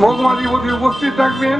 মহকুমাধিপতি উপস্থিত থাকবেন।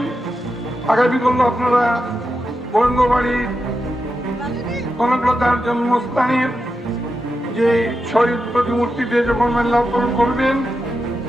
আগামী করল আপনারা বরঙ্গবাড়ির কনকলতার জন্মস্থানের যে শহীদ প্রতিমূর্তিতে যখন মাল্যার্পণ করবেন,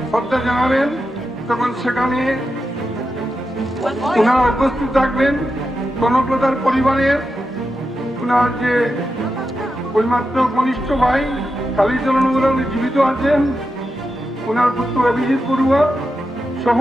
শ্রদ্ধা জানাবেন, তখন সেখানে ওনারা উপস্থিত থাকবেন। কনকলতার পরিবারের ওনার যে ওইমাত্র কনিষ্ঠ ভাই কালীচরণ জীবিত আছেন ওনার পুত্র অভিজিৎ বড়ুয়া সহ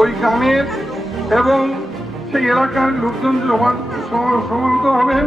ওই গ্রামের এবং সেই এলাকার লোকজন সমবেত হবেন,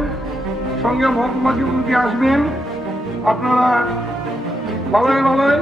সঙ্গে মহকুমা জীবনকে আসবেন, আপনারা ভালোই ভালোই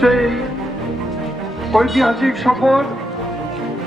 সেই ঐতিহাসিক সফর,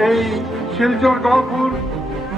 এই শিলচর গহপুর,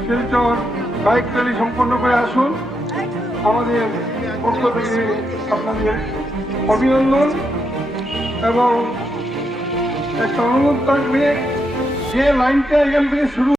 শিলচর বাইক সম্পন্ন করে আসুন। আমাদের পক্ষ থেকে আপনাদের অভিনন্দন এবং একটা অনুরোধ থাকবে যে লাইনটা এখান থেকে শুরু